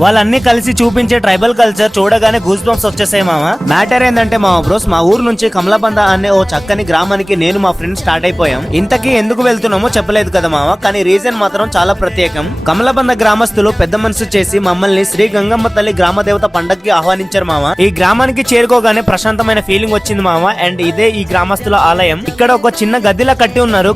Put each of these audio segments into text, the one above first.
వాళ్ళన్నీ కలిసి చూపించే ట్రైబల్ కల్చర్ చూడగానే గూస్ బంప్స్ వచ్చేసాయి మామ. మ్యాటర్ ఏంటంటే మా బ్రోస్ మా ఊరు నుంచి కమలాబంద అనే ఓ చక్కని గ్రామానికి నేను మా ఫ్రెండ్ స్టార్ట్ అయిపోయాం. ఇంతకీ ఎందుకు వెళ్తున్నామో చెప్పలేదు కదా మామ కానీ రీజన్ మాత్రం చాలా ప్రత్యేకం. కమలబంద గ్రామస్తులు పెద్ద మనసు చేసి మమ్మల్ని శ్రీ గంగమ్మ తల్లి గ్రామదేవత పండగకి ఆహ్వానించారు మామ. ఈ గ్రామానికి చేరుకోగానే ప్రశాంతమైన ఫీలింగ్ వచ్చింది మామ అండ్ ఇదే ఈ గ్రామస్తుల ఆలయం. ఇక్కడ ఒక చిన్న గదిలా కట్టి ఉన్నారు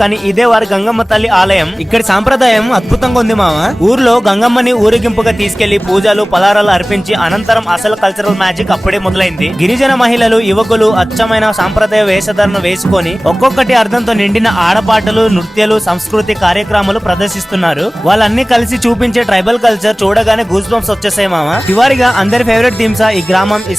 కానీ ఇదే వారి గంగమ్మ తల్లి ఆలయం. ఇక్కడ సాంప్రదాయం అద్భుతంగా ఉంది మామ. ఊర్లో గంగమ్మని ఊరేగింపుగా తీసుకెళ్ళి పూజలు పలారాలు అర్పించి అనంతరం అసలు కల్చరల్ మ్యాజిక్ అప్పుడే మొదలైంది. గిరిజన మహిళలు యువకులు అచ్చమైన సాంప్రదాయ వేషధారణ వేసుకొని ఒక్కొక్కటి అర్థంతో నిండిన ఆడపాటలు నృత్యాలు సంస్కృతి కార్యక్రమాలు ప్రదర్శిస్తున్నారు. వాళ్ళన్ని కలిసి చూపించే ట్రైబల్ కల్చర్ చూడగానే గూస్ బంప్స్ వచ్చేసాయి మామ. చివరిగా అందరి ఫేవరెట్ థీమ్స్ ఈ గ్రామం ఈ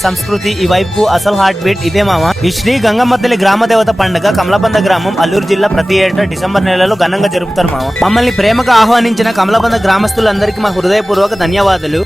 సంస్కృతి ఈ వైపు అసలు హార్ట్ బీట్ ఇదే మామ. ఈ శ్రీ గంగమ్మ గ్రామదేవత గ్రామ దేవత పండుగ కమలబంద గ్రామం అల్లూరు జిల్లా ప్రతి ఏటా డిసెంబర్ నెలలో ఘనంగా జరుపుతారు మామ. మమ్మల్ని ప్రేమగా ఆహ్వానించిన కమలబంద గ్రామస్తులందరికీ మా హృదయపూర్వక ధన్యవాదాలు.